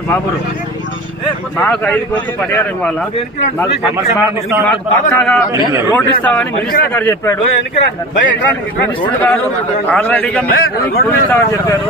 పేరు బాబురు. మాకు ఐదు కోట్లు పరిహారం ఇవ్వాలా? మాకు పక్కాగా రోడ్డు ఇస్తామని మినిస్టర్ గారు చెప్పాడు. మినిస్టర్ గారు ఆల్రెడీగా భూమి ఇస్తామని చెప్పారు.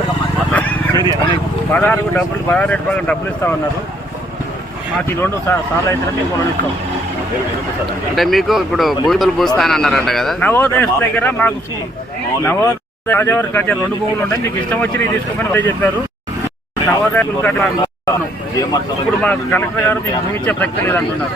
పదహారు డబ్బులు పదహారు రేటు ప్రకారం డబ్బులు ఇస్తామన్నారు మాకు ఈ రెండు సార్లు అయితే మేము రుణం ఇస్తాం. అంటే మీకు ఇప్పుడు బూతులు పూస్తానన్నారంట కదా? నవోదయ దగ్గర మాకు నవోదయ రాజవారి కట్టే రెండు భూములు ఉన్నాయి. మీకు ఇష్టం వచ్చి తీసుకోమని చెప్పారు. నవోదయ ఇప్పుడు మా కలెక్టర్ గారు మీకు ఇచ్చే ప్రక్రియ లేదు అంటున్నారు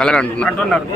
కలర్ అంటున్నారు. అంటున్నారు.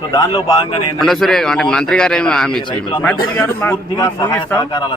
సో దానిలో భాగంగానే సూర్య అంటే మంత్రి గారు ఏమి హామీ ఇచ్చింది? మంత్రి గారు మాకు పూర్తిగా భూమి ఇస్తాం. సహకారాలు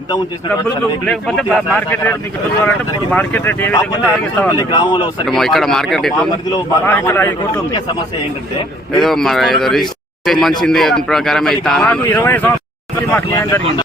ఇంత ఉంచేసిన డబ్బులు లేకపోతే మార్కెట్ రేట్ మీకు ఇవ్వాలంటే ఇప్పుడు మార్కెట్ రేట్ ఏ విధంగా ఉందో అలాగే ఇస్తామన్నారు. గ్రామంలో అంటే ఇక్కడ మార్కెట్ ఇక్కడ సమస్య ఏంటంటే ఏదో మన ఏదో మంచింది ప్రకారం ఇస్తా మాకు ఇరవై సంవత్సరాలు మాకు న్యాయం జరిగింది.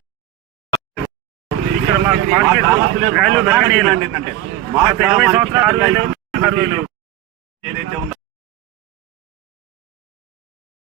ఇక్కడ మాకు మార్కెట్ వాల్యూ పెరగనీయాలండి ఇరవై గ్రామానికి సంవత్సరాలు అరవై ఏదైతే ఉందో